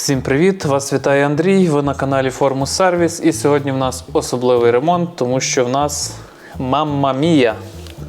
Всім привіт! Вас вітає Андрій. Ви на каналі Формус Сервіс. І сьогодні в нас особливий ремонт, тому що в нас Мамма Мія.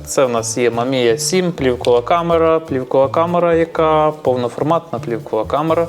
Це в нас є Мамія 7, плівкова камера, плівкова камера, яка повноформатна плівкова камера.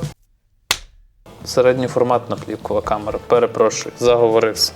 Середньоформатна плівкова камера. Перепрошую, заговорився.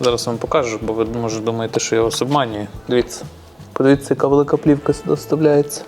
Зараз вам покажу, бо ви може думаєте, що я вас обманюю. Дивіться. Подивіться, яка велика плівка сюди вставляється.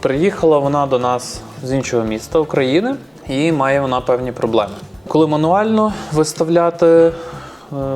Приїхала вона до нас з іншого міста України і має вона певні проблеми. Коли мануально виставляти, е,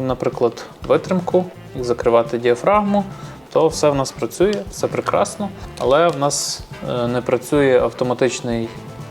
наприклад, витримку закривати діафрагму, то все в нас працює, все прекрасно. Але в нас е, не працює автоматичний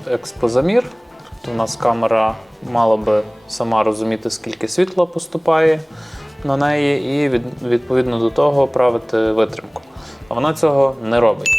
експозамір. Тобто у нас камера мала би сама розуміти, скільки світла поступає на неї, і від, відповідно до того правити витримку. А вона цього не робить.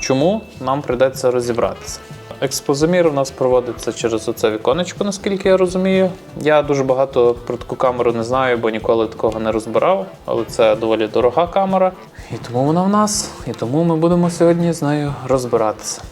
Чому нам прийдеться розібратися? Експозамір у нас проводиться через оце віконечко, наскільки я розумію. Я дуже багато про таку камеру не знаю, бо ніколи такого не розбирав, але це доволі дорога камера. І тому вона в нас, і тому ми будемо сьогодні з нею розбиратися.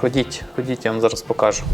Ходіть, ходіть, я вам зараз покажу.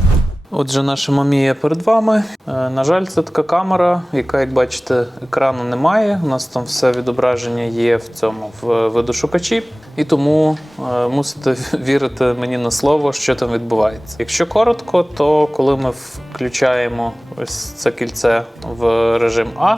Отже, наша мамія перед вами. Е, На жаль, це така камера, яка, як бачите, екрану немає. У нас там все відображення є в цьому в видошукачі, і тому е, мусите вірити мені на слово, що там відбувається. Якщо коротко, то коли ми включаємо ось це кільце в режим А,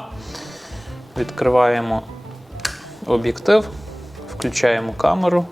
відкриваємо об'єктив, включаємо камеру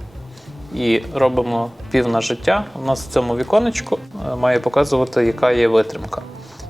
і робимо пів на життя. У нас в цьому віконечку е, має показувати, яка є витримка.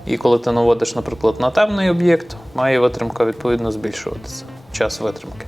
І коли ти наводиш, наприклад, на темний об'єкт, має витримка відповідно збільшуватися, час витримки.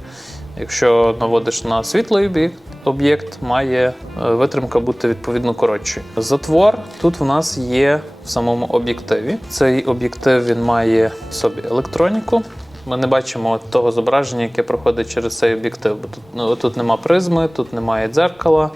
Якщо наводиш на світлий об'єкт, має е, витримка бути відповідно коротшою. Затвор тут в нас є в самому об'єктиві. Цей об'єктив він має в собі електроніку. Ми не бачимо того зображення, яке проходить через цей об'єктив. Бо тут, ну, тут нема призми, тут немає дзеркала.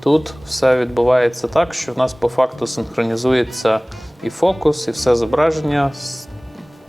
Тут все відбувається так, що в нас по факту синхронізується і фокус, і все зображення,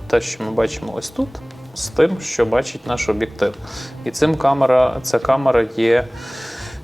те, що ми бачимо ось тут, з тим, що бачить наш об'єктив. І цим камера, ця камера є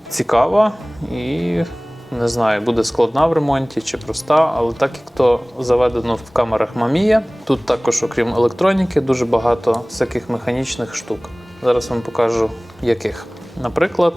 цікава і не знаю, буде складна в ремонті чи проста, але так як то заведено в камерах Mamiya, тут також, окрім електроніки, дуже багато всяких механічних штук. Зараз вам покажу яких. Наприклад,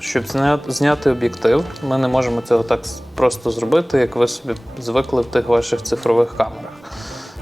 щоб зняти об'єктив, ми не можемо цього так просто зробити, як ви собі звикли в тих ваших цифрових камерах.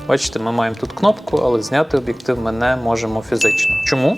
Бачите, ми маємо тут кнопку, але зняти об'єктив ми не можемо фізично. Чому?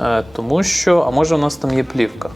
Е, Тому що, а може, у нас там є плівка.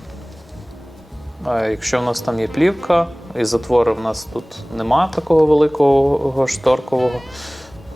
Якщо в нас там є плівка, і затвори в нас тут нема такого великого шторкового,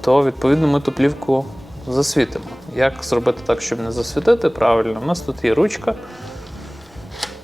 то відповідно ми ту плівку засвітимо. Як зробити так, щоб не засвітити? Правильно, у нас тут є ручка.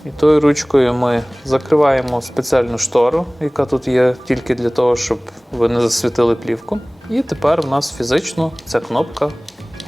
І тою ручкою ми закриваємо спеціальну штору, яка тут є тільки для того, щоб ви не засвітили плівку. І тепер у нас фізично ця кнопка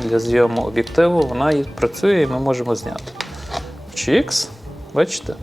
для зйому об'єктиву, вона працює, і ми можемо зняти. Чікс, бачите?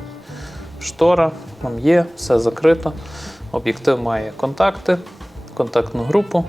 Штора, там є, все закрито. Об'єктив має контакти, контактну групу.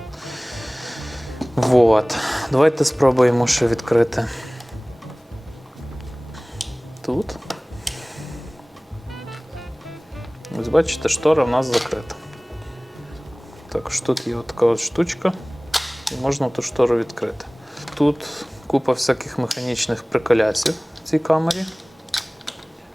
Вот. Давайте спробуємо ще відкрити. Тут. Ось бачите, штора в нас закрита. Також тут є така от штучка, і можна ту штору відкрити. Тут купа всяких механічних приколясів в цій камері.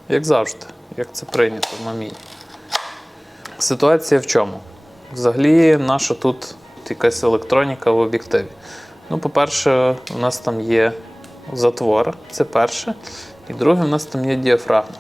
Як завжди, як це прийнято в мамі. Ситуація в чому? Взагалі, наша тут якась електроніка в об'єктиві. Ну, по-перше, у нас там є затвор, це перше. І друге, у нас там є діафрагма.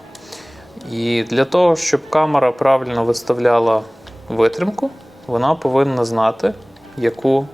І для того, щоб камера правильно виставляла витримку, вона повинна знати, яку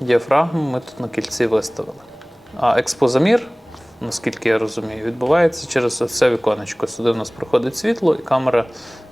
діафрагму ми тут на кільці виставили. А експозамір, наскільки я розумію, відбувається через це віконечко. Сюди в нас проходить світло, і камера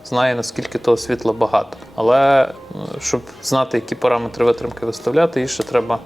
знає, наскільки того світла багато. Але е, щоб знати, які параметри витримки виставляти, їй ще треба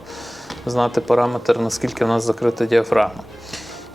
знати параметр, наскільки в нас закрита діафрагма.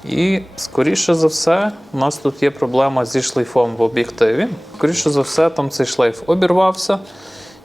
І скоріше за все, у нас тут є проблема зі шлейфом в об'єктиві. Скоріше за все, там цей шлейф обірвався,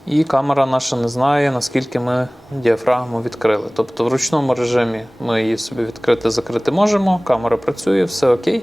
і камера наша не знає, наскільки ми діафрагму відкрили. Тобто в ручному режимі ми її собі відкрити закрити можемо, камера працює, все окей.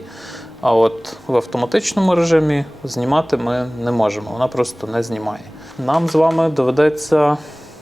А от в автоматичному режимі знімати ми не можемо, вона просто не знімає. нам з вами доведеться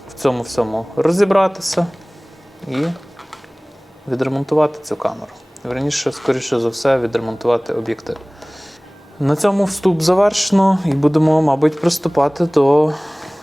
в цьому всьому розібратися і відремонтувати цю камеру. Верніше, скоріше за все, відремонтувати об'єктив. На цьому вступ завершено і будемо, мабуть, приступати до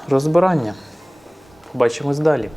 розбирання. Побачимось далі.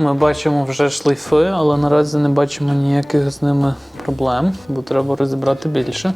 Ми бачимо вже шлейфи, але наразі не бачимо ніяких з ними проблем, бо треба розібрати більше.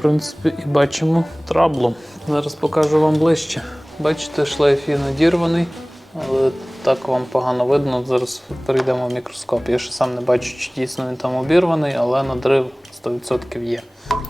В принципі, і бачимо траблу. Зараз покажу вам ближче. Бачите, шлейф є надірваний, але так вам погано видно. Зараз перейдемо в мікроскоп. Я ще сам не бачу, чи дійсно він там обірваний, але надрив 100% є.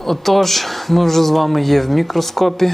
Отож, ми вже з вами є в мікроскопі.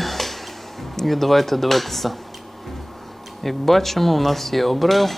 І давайте дивитися. Як бачимо, у нас є обрив.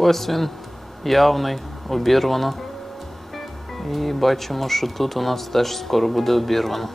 Ось він, явний, обірвано. І бачимо, що тут у нас теж скоро буде обірвано.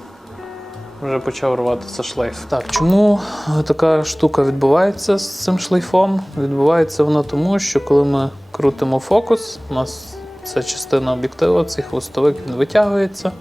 Вже почав рватися шлейф. Так, чому така штука відбувається з цим шлейфом? Відбувається вона тому, що коли ми крутимо фокус, у нас ця частина об'єктива, цей хвостовик він витягується,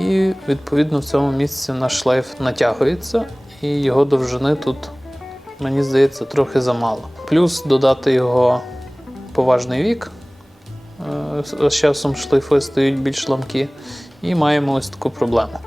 і відповідно в цьому місці наш шлейф натягується, і його довжини тут, мені здається, трохи замало. Плюс додати його поважний вік. Е, З часом шлейфи стають більш ламкі, і маємо ось таку проблему.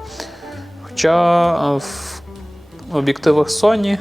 Хоча е, в об'єктивах Sony,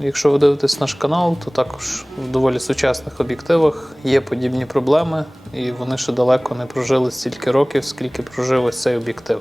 якщо ви дивитесь наш канал, то також в доволі сучасних об'єктивах є подібні проблеми, і вони ще далеко не прожили стільки років, скільки прожив ось цей об'єктив.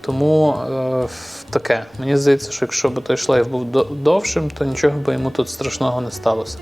Тому е, таке. Мені здається, що якщо б той шлейф був довшим, то нічого би йому тут страшного не сталося.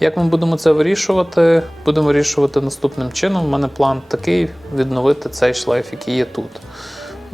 Як ми будемо це вирішувати? Будемо вирішувати наступним чином. У мене план такий: відновити цей шлейф, який є тут.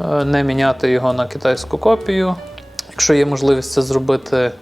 Е, Не міняти його на китайську копію. Якщо є можливість це зробити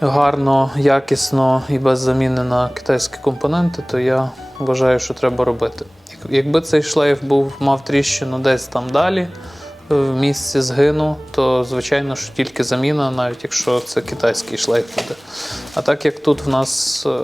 гарно, якісно і без заміни на китайські компоненти, то я вважаю, що треба робити. Якби цей шлейф був мав тріщину десь там далі, в місці згину, то звичайно, що тільки заміна, навіть якщо це китайський шлейф буде. А так як тут в нас е,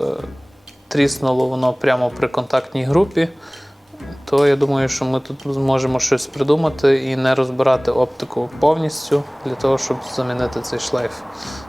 тріснуло воно прямо при контактній групі, то я думаю, що ми тут зможемо щось придумати і не розбирати оптику повністю для того, щоб замінити цей шлейф.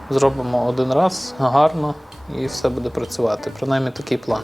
Зробимо один раз гарно і все буде працювати. Принаймні такий план.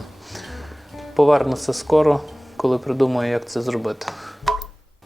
Повернуся скоро, коли придумаю, як це зробити.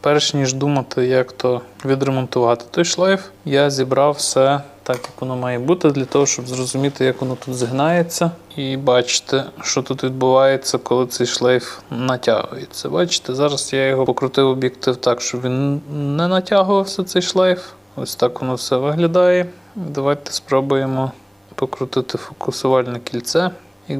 Перш ніж думати, як то відремонтувати той шлейф, я зібрав все так, як воно має бути, для того, щоб зрозуміти, як воно тут згинається, і бачите, що тут відбувається, коли цей шлейф натягується. Бачите, зараз я його покрутив об'єктив так, щоб він не натягувався цей шлейф. Ось так воно все виглядає. Давайте спробуємо покрутити фокусувальне кільце. Як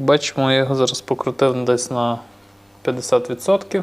бачимо, я його зараз покрутив десь на 50%.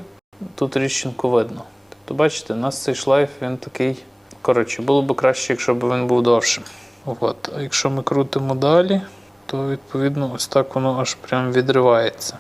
Тут ріщинку видно. Тобто, бачите, у нас цей шлейф він такий. Коротше, було б краще, якщо б він був довшим. От. А якщо ми крутимо далі, то відповідно ось так воно аж прям відривається.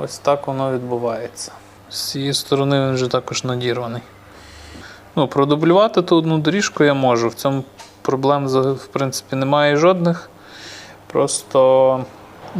Ось так воно відбувається. З цієї сторони він вже також надірваний. Ну, продублювати ту одну доріжку я можу. В цьому проблем в принципі немає жодних. Просто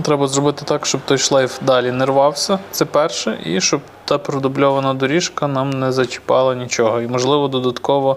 треба зробити так, щоб той шлейф далі не рвався. Це перше, і щоб та продубльована доріжка нам не зачіпала нічого. І, можливо, додатково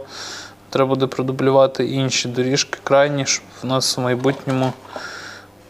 треба буде продублювати інші доріжки крайні, щоб в нас в майбутньому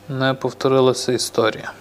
не повторилася історія.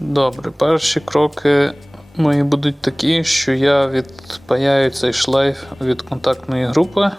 Добре, перші кроки мої будуть такі, що я відпаяю цей шлейф від контактної групи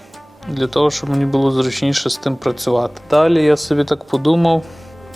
для того, щоб мені було зручніше з тим працювати. Далі я собі так подумав,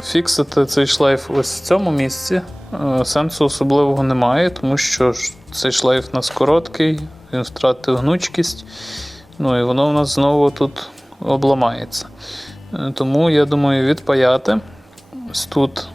фіксити цей шлейф ось в цьому місці. Е, Сенсу особливого немає, тому що цей шлейф у нас короткий, він втратив гнучкість, ну і воно в нас знову тут обламається. Е, Тому я думаю відпаяти. Ось тут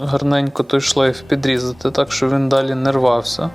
гарненько той шлейф підрізати, так, щоб він далі не рвався.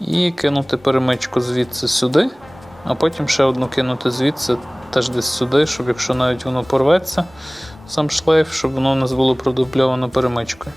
І кинути перемичку звідси сюди, а потім ще одну кинути звідси теж десь сюди, щоб якщо навіть воно порветься, сам шлейф, щоб воно у нас було продубльовано перемичкою.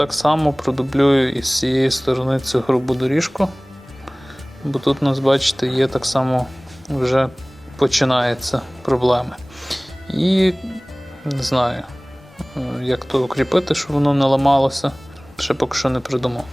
Так само продублюю із цієї сторони цю грубу доріжку. Бо тут у нас, бачите, є так само вже починаються проблеми. І не знаю, як то укріпити, щоб воно не ламалося. Ще поки що не придумав.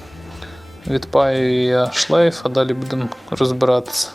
Відпаюю я шлейф, а далі будемо розбиратися.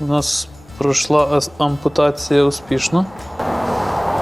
У нас пройшла ампутація успішно.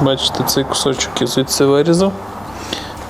Бачите, цей кусочок я звідси вирізав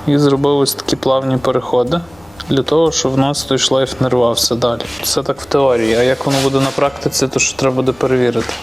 і зробив ось такі плавні переходи для того, щоб в нас той шлейф не рвався далі. Це так в теорії, а як воно буде на практиці, то що треба буде перевірити.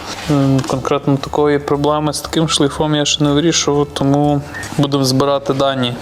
Конкретно такої проблеми з таким шлейфом я ще не вирішував, тому будемо збирати дані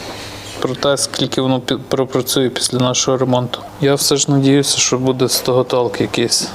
про те, скільки воно пропрацює після нашого ремонту. Я все ж надіюся, що буде з того толк якийсь.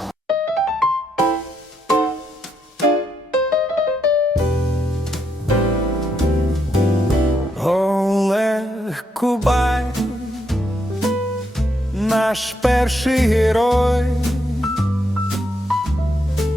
Герой,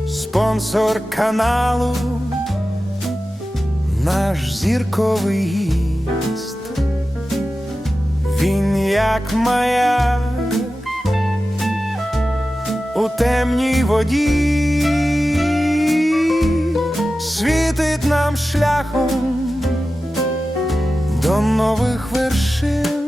спонсор каналу, наш зірковий гість. Він як маяк у темній воді, світить нам шляхом до нових вершин.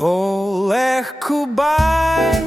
Олег Кубай,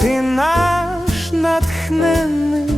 ти наш натхненник,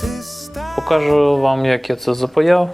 ти став. Покажу вам, як я це запаяв.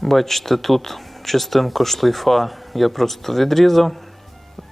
Бачите, тут частинку шлейфа я просто відрізав,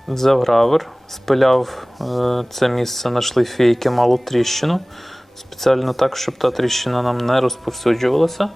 взяв гравер, спиляв е, це місце на шлейфі, яке мало тріщину. Спеціально так, щоб та тріщина нам не розповсюджувалася.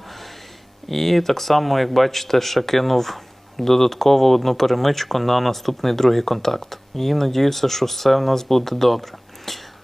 І так само, як бачите, ще кинув додатково одну перемичку на наступний другий контакт. І надіюся, що все в нас буде добре.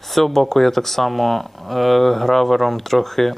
З цього боку я так само е, гравером трохи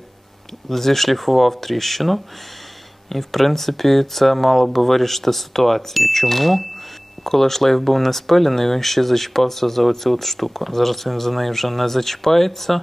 зішліфував тріщину. І, в принципі, це мало би вирішити ситуацію. Чому? Коли шлейф був не спилений, він ще зачіпався за оцю от штуку. Зараз він за неї вже не зачіпається,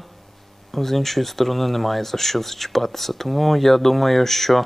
з іншої сторони немає за що зачіпатися. Тому я думаю, що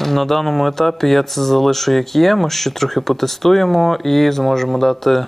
на даному етапі я це залишу як є. Ми ще трохи потестуємо і зможемо дати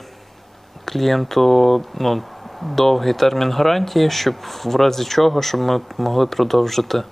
клієнту ну, довгий термін гарантії, щоб в разі чого, щоб ми могли продовжити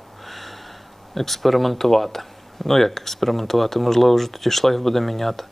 експериментувати. Ну, як експериментувати, можливо, вже тоді шлейф буде міняти.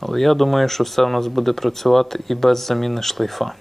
Але я думаю, що все у нас буде працювати і без заміни шлейфа.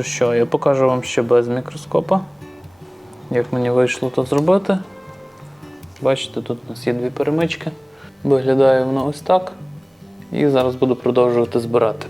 Отже, що, я покажу вам ще без мікроскопа, як мені вийшло то зробити. Бачите, тут у нас є дві перемички. Виглядає воно ось так. І зараз буду продовжувати збирати.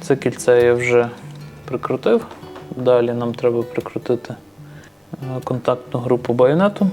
Це кільце я вже прикрутив. Далі нам треба прикрутити е, контактну групу байонету.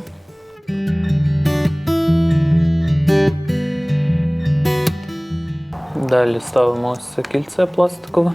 Далі ставимо ось це кільце пластикове.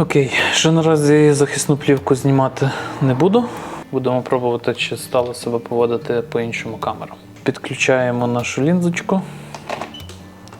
Окей, ще наразі захисну плівку знімати не буду. Будемо пробувати, чи стало себе поводити по-іншому камеру. Підключаємо нашу лінзочку,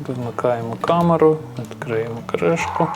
вимикаємо камеру, відкриємо кришку.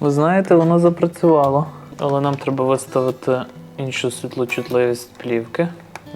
Ви знаєте, воно запрацювало. Але нам треба виставити іншу світлочутливість плівки.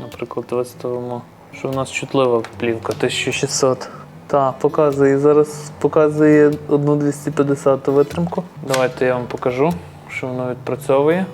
Наприклад, виставимо, що в нас чутлива плівка 1600. Так, показує. Зараз показує 1250 витримку. Давайте я вам покажу, що воно відпрацьовує.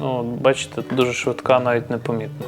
Ну, бачите, дуже швидка, навіть непомітно.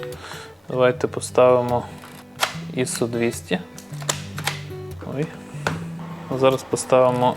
Давайте поставимо ISO 200. Ой. Зараз поставимо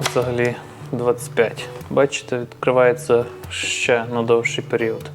взагалі 25. Бачите, відкривається ще на довший період.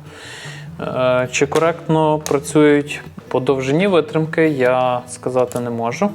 Е, Чи коректно працюють по довжині витримки, я сказати не можу.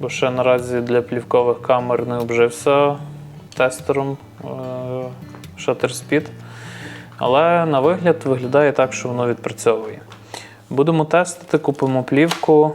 Бо ще наразі для плівкових камер не обжився тестером е, Shutter Speed. Але на вигляд виглядає так, що воно відпрацьовує. Будемо тестити, купимо плівку,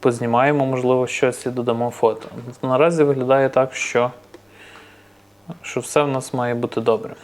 познімаємо, можливо, щось і додамо фото. Наразі виглядає так, що, що все в нас має бути добре.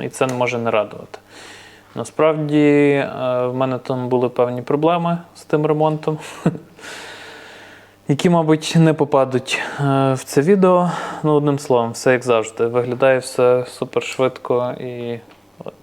І це не може не радувати. Насправді, е, в мене там були певні проблеми з тим ремонтом, які, мабуть, не попадуть е, в це відео. Ну, одним словом, все як завжди. Виглядає все супер швидко і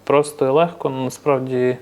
просто і легко. Ну, насправді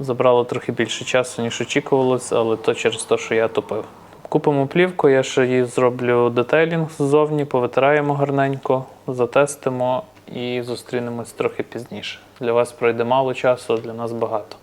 забрало трохи більше часу, ніж очікувалось, але то через те, що я тупив. Купимо плівку, я ще її зроблю детейлінг ззовні, повитираємо гарненько, затестимо і зустрінемось трохи пізніше. Для вас пройде мало часу, а для нас багато.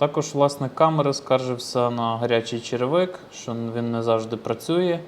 Також власник камери скаржився на гарячий черевик, що він не завжди працює.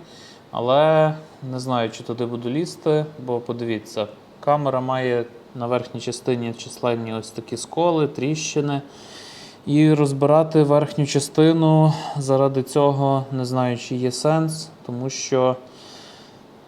Але не знаю, чи туди буду лізти, бо подивіться, камера має на верхній частині численні ось такі сколи, тріщини. І розбирати верхню частину заради цього не знаю, чи є сенс, тому що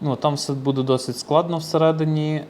ну, там все буде досить складно всередині.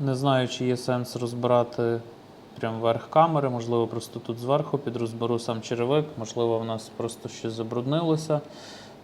Не знаю, чи є сенс розбирати прямо верх камери, можливо, просто тут зверху підрозберу сам черевик, можливо, в нас просто щось забруднилося.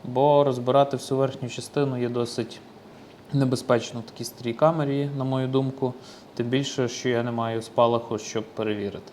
Бо розбирати всю верхню частину є досить небезпечно в такій старій камері, на мою думку. Тим більше, що я не маю спалаху, щоб перевірити.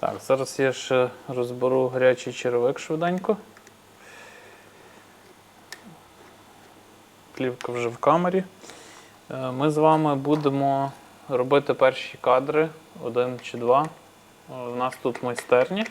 Так, зараз я ще розберу гарячий черевик швиденько. плівка вже в камері. Е, Ми з вами будемо робити перші кадри, один чи два. Е, У нас тут майстерні.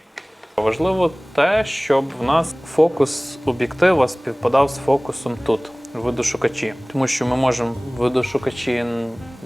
Важливо те, щоб в нас фокус об'єктива співпадав з фокусом тут, в видошукачі. Тому що ми можемо видошукачі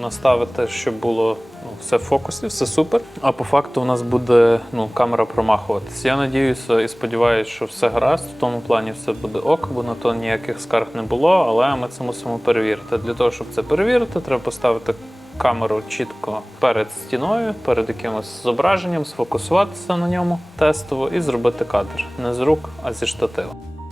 наставити, щоб було ну, все в фокусі, все супер. А по факту у нас буде ну, камера промахуватися. Я надіюся і сподіваюся, що все гаразд. В тому плані все буде ок, бо на то ніяких скарг не було, але ми це мусимо перевірити. Для того, щоб це перевірити, треба поставити камеру чітко перед стіною, перед якимось зображенням, сфокусуватися на ньому тестово і зробити кадр. Не з рук, а зі штатива.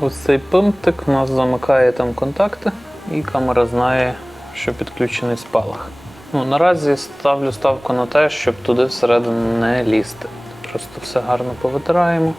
Ось цей пимптик у нас замикає там контакти, і камера знає, що підключений спалах. Ну, наразі ставлю ставку на те, щоб туди всередину не лізти. Просто все гарно повитираємо.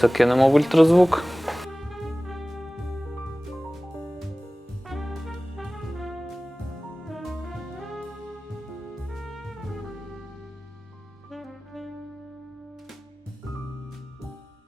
Це кинемо в ультразвук.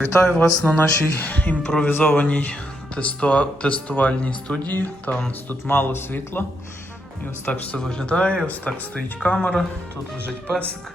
Вітаю вас на нашій імпровізованій тестувальній студії. Та у нас тут мало світла. І ось так все виглядає. Ось так стоїть камера, тут лежить песик.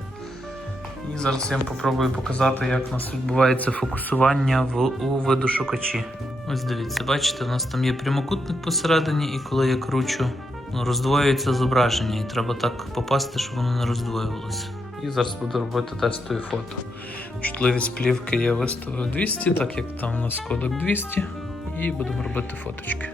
І зараз я вам попробую показати, як у нас відбувається фокусування в, у видошукачі. Ось дивіться, бачите, у нас там є прямокутник посередині, і коли я кручу, ну, роздвоюється зображення, і треба так попасти, щоб воно не роздвоювалося. І зараз буду робити тестові фото. Чутливість плівки я виставив 200, так як там у нас кодек 200, і будемо робити фоточки.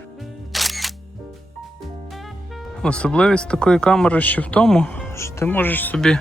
Особливість такої камери ще в тому, що ти можеш собі е,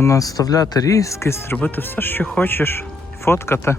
наставляти різкість, робити все, що хочеш, фоткати,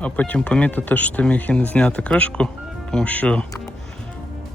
а потім помітити, що ти міг і не зняти кришку, тому що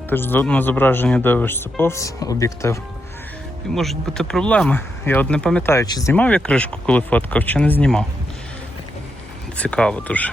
ти ж на зображення дивишся повз об'єктив. І можуть бути проблеми. Я от не пам'ятаю, чи знімав я кришку, коли фоткав, чи не знімав. Цікаво дуже.